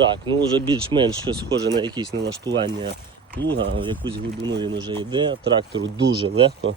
Так, ну вже більш-менш схоже на якісь налаштування плуга, в якусь глибину він вже йде, трактору дуже легко.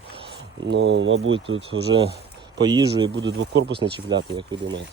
Ну, мабуть, тут вже поїжджу і буду двокорпусний чіпляти, як ви думаєте.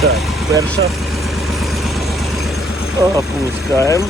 Так, перша. Опускаємо.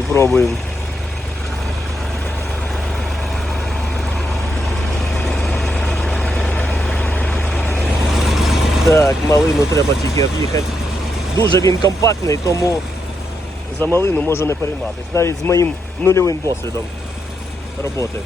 І пробуємо. Так, малину треба тільки об'їхати. Дуже він компактний, тому за малину можу не перейматись. Навіть з моїм нульовим досвідом роботи.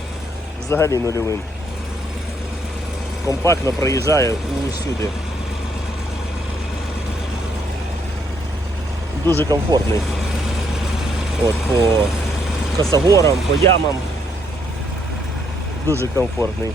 Взагалі нульовим. Компактно проїжджає усюди. Дуже комфортний. От, по косогорам, по ямам. Дуже комфортний.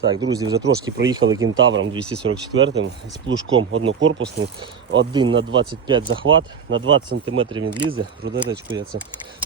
Так, друзі, вже трошки проїхали кентавром 244 з плужком однокорпусним. Один на 25 захват, на 20 см він лізе. Рудеточку я це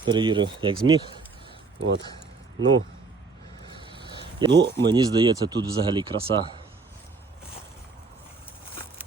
перевірив як зміг. От. Ну, ну, мені здається, тут взагалі краса.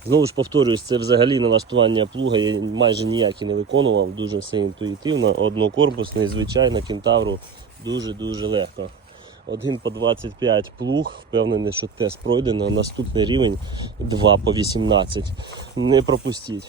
Знову ж повторюсь, це взагалі налаштування плуга я майже ніякі не виконував, дуже все інтуїтивно, однокорпусний, звичайно, кентавру дуже-дуже легко. Один по 25 плуг, впевнений, що тест пройдено. Наступний рівень 2 по 18. Не пропустіть.